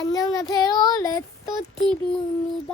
안녕하세요. 레스토 TV입니다.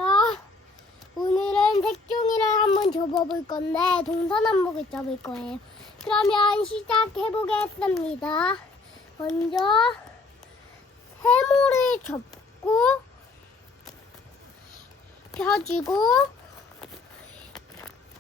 오늘은 색종이를 한번 접어볼 건데 동서남북을 접을 거예요. 그러면 시작해 보겠습니다. 먼저 세모를 접고 펴주고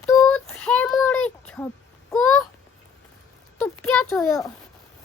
또 세모를 접고 또 펴줘요.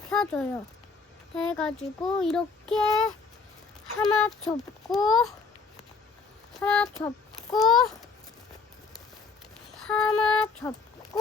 펴줘요. 해가지고 이렇게 하나 접고 하나 접고 하나 접고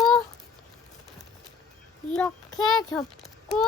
이렇게 접고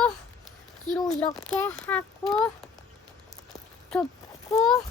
뒤로 이렇게 하고 접고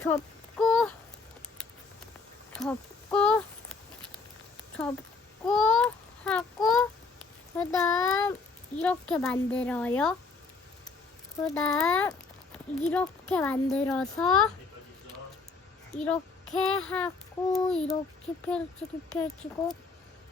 접고 접고 접고 하고 그다음 이렇게 만들어요. 그 다음 이렇게 만들어서 이렇게 하고 이렇게 펼치고 펼치고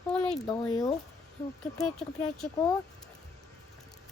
손을 넣어요. 이렇게 펼치고 펼치고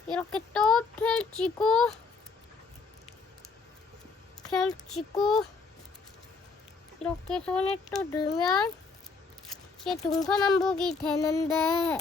이렇게 또 펼치고 펼치고 이렇게 손을 또 넣으면 이게 동서남북이 되는데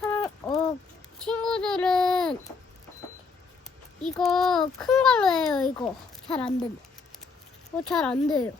한- 어, 친구들은 이거 큰 걸로 해요, 이거. 잘 안 된다. 어, 잘 안 돼요.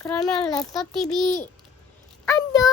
그러면 레서TV 안녕!